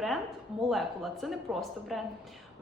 Бренд молекула це не просто бренд.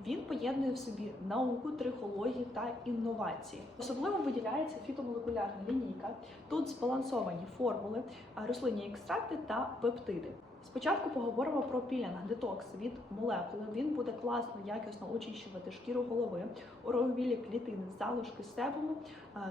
Він поєднує в собі науку, трихологію та інновації. Особливо виділяється фітомолекулярна лінійка. Тут збалансовані формули, рослинні екстракти та пептиди. Спочатку поговоримо про пілінг детокс від молекули. Він буде класно, якісно очищувати шкіру голови, ороговілі клітини, залишки себуму,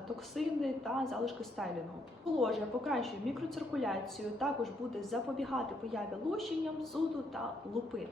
токсини та залишки стайлінгу. Положення покращує мікроциркуляцію, також буде запобігати появі лущення, суду та лупи.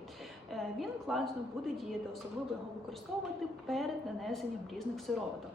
Е, Він класно буде діяти, особливо його використовувати перед нанесенням різних сироваток.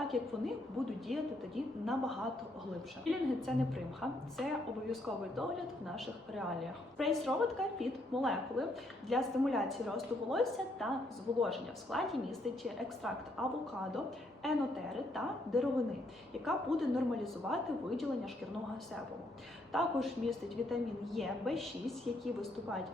Так як вони будуть діяти тоді набагато глибше. Пілінги це не примха, це обов'язковий догляд в наших реаліях. Спрей-сироватка від молекули для стимуляції росту волосся та зволоження в складі містить екстракт авокадо, енотери та деревини, яка буде нормалізувати виділення шкірного себуму. Також містить вітамін Е, В6, які виступають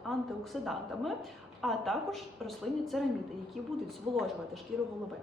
антиоксидантами, а також рослинні цераміди, які будуть зволожувати шкіру голови.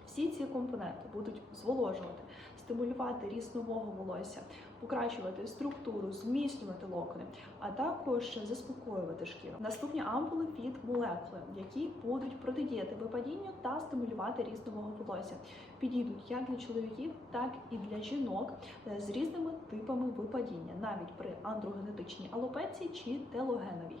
Всі ці компоненти будуть зволожувати, стимулювати ріст нового волосся, покращувати структуру, зміцнювати локони, а також заспокоювати шкіру. Наступні ампули від молекули, які будуть протидіяти випадінню та стимулювати ріст нового волосся. Підійдуть як для чоловіків, так і для жінок е, з різними типами випадіння, навіть при андрогенетичній алопеції чи телогеновій.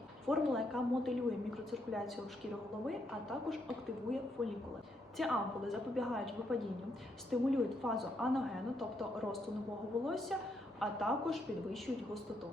Формула, яка моделює мікроциркуляцію шкіри голови, а також активує фолікули. Ці ампули запобігають випадінню, стимулюють фазу аногену, тобто росту нового волосся, а також підвищують густоту.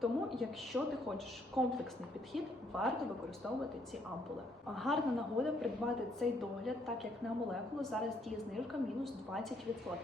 Тому, якщо ти хочеш комплексний підхід, варто використовувати ці ампули. Гарна нагода придбати цей догляд, так як на молекулу зараз діє знижка мінус 20%.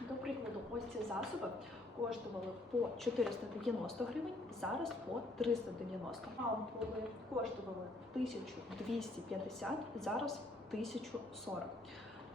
До прикладу, ось ці засоби коштували по 490 гривень, зараз по 390. Ампули коштували 1250, зараз 1040.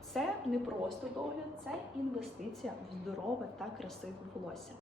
Це не просто догляд, це інвестиція в здорове та красиве волосся.